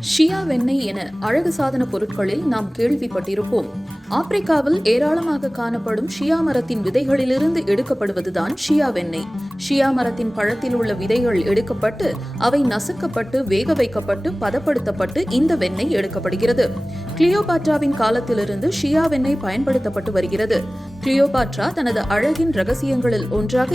ஷியா வெண்ணெய் என அழகு சாதன பொருட்களில் நாம் கேள்விப்பட்டிருப்போம். ஆப்பிரிக்காவில் ஏராளமாக காணப்படும் ஷியா மரத்தின் விதைகளிலிருந்து எடுக்கப்படுவதுதான் ஷியா வெண்ணெய். ஷியா மரத்தின் பழத்தில் உள்ள விதைகள் எடுக்கப்பட்டு அவை நசுக்கப்பட்டு வேக வைக்கப்பட்டு பதப்படுத்தப்பட்டு இந்த வெண்ணெய் எடுக்கப்படுகிறது. கிளியோபாட்ராவின் காலத்திலிருந்து ஷியா வெண்ணெய் பயன்படுத்தப்பட்டு வருகிறது. கிளியோபாட்ரா தனது அழகின் ரகசியங்களில் ஒன்றாக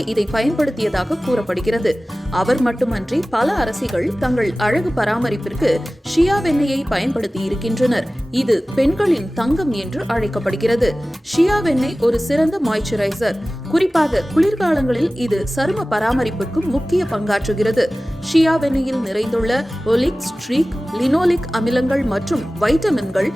இதை பயன்படுத்தியதாக கூறப்படுகிறது. அவர் மட்டுமன்றி பல அரசிகள் தங்கள் அழகு பராமரிப்பிற்கு ஷியா வெண்ணெயை பயன்படுத்தி இருக்கின்றனர் இது பெண்களின் தங்கம் என்று அழை அழைக்கப்படுகிறது. ஷியா வெண்ணெய் ஒரு சிறந்த மாய்ச்சரைசர் குறிப்பாக குளிர்காலங்களில் இது சரும பராமரிப்புக்கும் முக்கிய பங்காற்றுகிறது. ஷியா வெண்ணெயில் நிறைந்துள்ள ஒலிக் ஸ்ட்ரீக் லினோலிக் அமிலங்கள் மற்றும் வைட்டமின்கள்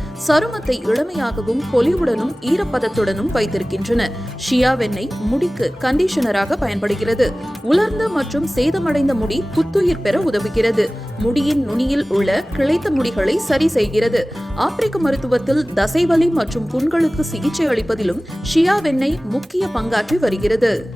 சருமத்தை இளமையாகவும் பொலிவுடனும் ஈரப்பதத்துடனும் வைத்திருக்கின்றன. ஷியா வெண்ணெய் முடிக்கு கண்டிஷனராக பயன்படுகிறது. உலர்ந்த மற்றும் சேதமடைந்த முடி புத்துயிர் பெற உதவுகிறது. முடியின் நுனியில் உள்ள கிளைத்த முடிகளை சரி செய்கிறது. ஆப்பிரிக்க மருத்துவத்தில் தசைவலி மற்றும் புண்களுக்கு சிகிச்சை அளிப்பதிலும் ஷியா வெண்ணெய் முக்கிய பங்காற்றி வருகிறது.